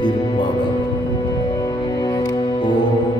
திருப்பாவை ஓம்.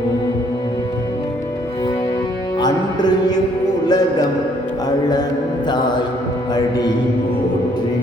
அன்று இவ்வுலகம் அளந்தாய் அடி போற்றி.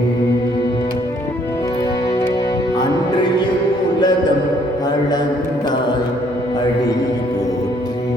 அன்று இவ்வுலகம் அளந்தாய் அடி போற்றி.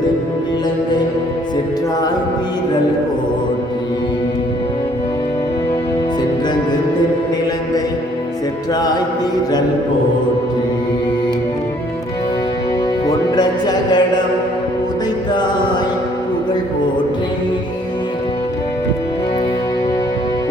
தென்னிலங்கை சென்றாய் வீரல் செற்றாய் வீரல் போற்றி. ஒன்ற சகடம் உதைத்தாய் புகழ் போற்றி.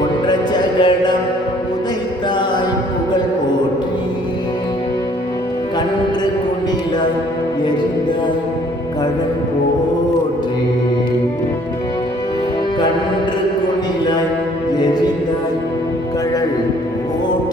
ஒன்ற சகடம் உதைத்தாய் புகழ் போற்றி. கன்று குண்டிலாய் எரிந்த கடல்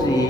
போற்றி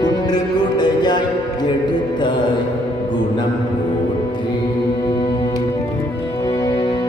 குன்று குடையாய் எடுத்தாய் குணம் போற்றி.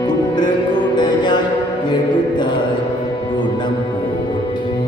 குன்று குடையாய் எடுத்தாய் குணம் போற்றி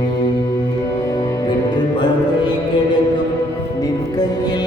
வென்று பழை கிடக்கும் நின் கையில்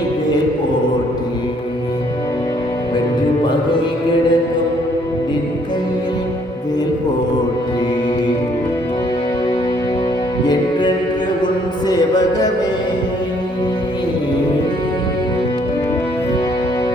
என்றென்று உன் சேவகமே.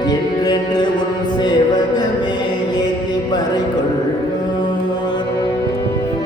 என்றென்று உன் சேவகமே ஏத்தி பறை கொள்வார்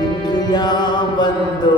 இன்று யாம் வந்தோ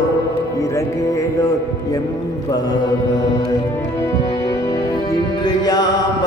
இறங்கேலோ எம்பாவாய் இன்று யாம்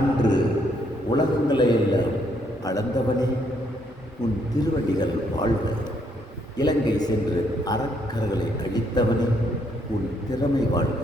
அன்று உலகங்களை எல்லாம் அளந்தவனே உன் திருவடிகள் வாழ்க. இலங்கை சென்று அறக்கர்களை அழித்தவனே உன் திறமை வாழ்க.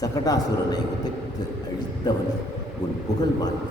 சகடாசுரனை உதைத்து அழித்தவனே உன் புகழ் வாழ்க.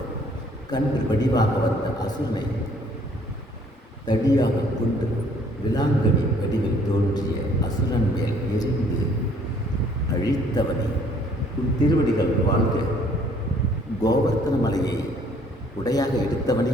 கன்று வடிவாக வந்த அசுரனை தடியாக கொண்டு விலாங்கனி வடிவில் தோன்றிய அசுரன் மேல் எரிந்து அழித்தவனே உன் திருவடிகள் வாழ்க. கோவர்த்தன மலையை உடையாக எடுத்தவனே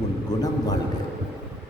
உன் குணம் வாழ்க.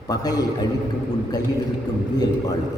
பகையை அழிக்கும் உன் கையில் இருக்கும் வியல் வாழ்க.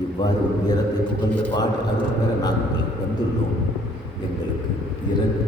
இவ்வாறு உன் உயரத்தை புகழ்ந்து பாடு அருள் பெற நாங்கள் வந்துள்ளோம். எங்களுக்கு இரண்டு